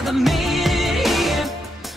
another minute.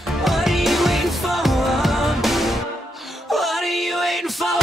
What are you waiting for? What are you waiting for?